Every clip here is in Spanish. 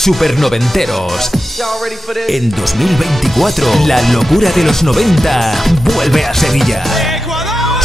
super noventeros. En 2024, la locura de los 90 vuelve a Sevilla.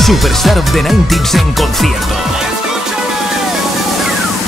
Superstar of the 90s en concierto.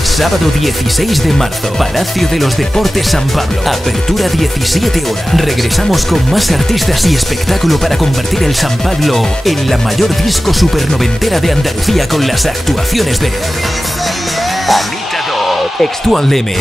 Sábado 16 de marzo, Palacio de los Deportes San Pablo. Apertura 17 horas. Regresamos con más artistas y espectáculo para convertir el San Pablo en la mayor disco supernoventera de Andalucía con las actuaciones de Anita Dog, Extual Leme,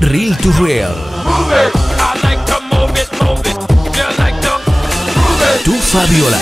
Real to Real, Tu Fabiola,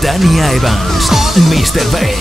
Tania Evans, Mr. Bay,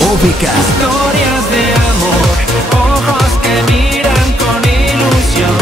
OBK, Historias de amor, ojos que miran con ilusión,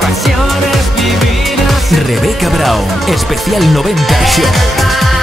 pasiones vividas. Rebeca Brown, especial 90 Show.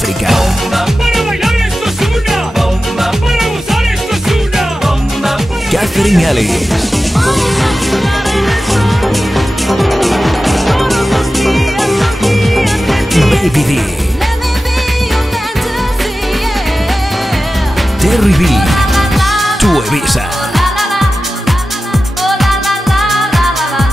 África. Bailar. Catherine Alice. Baby D. Terry B. Tu Evisa.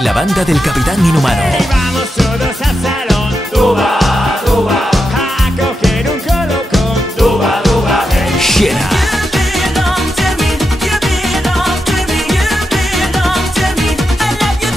La banda del Capitán Inhumano.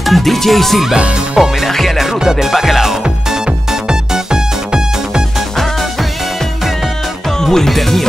DJ Silva. Homenaje a la ruta del bacalao. Winter New.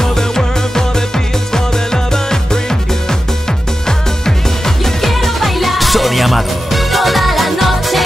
Sonia Amado. Toda la noche.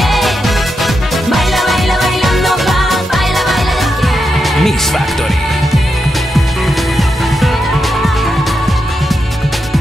Baila, baila, bailando, va, baila, baila, que. Miss Factory.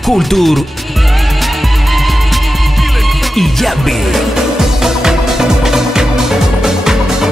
Culture.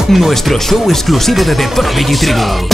Nuestro show exclusivo de The Prodigy Tribu.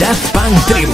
Daft Punk Tribu.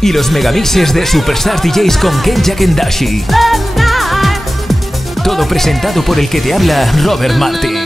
Y los megamixes de Superstar DJs con Kenja Kendashi. Todo presentado por el que te habla, Robert Martin.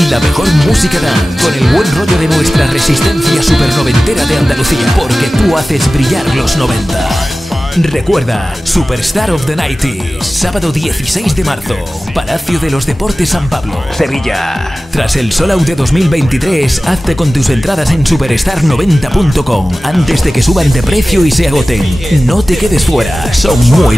Y la mejor música dance, con el buen rollo de nuestra resistencia supernoventera de Andalucía, porque tú haces brillar los 90. Recuerda, Superstar of the 90s, sábado 16 de marzo, Palacio de los Deportes San Pablo, Sevilla. Tras el Sol Out de 2023, hazte con tus entradas en superstar90.com antes de que suban de precio y se agoten. No te quedes fuera, son muy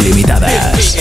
limitadas.